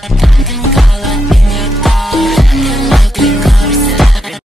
I'm gonna go.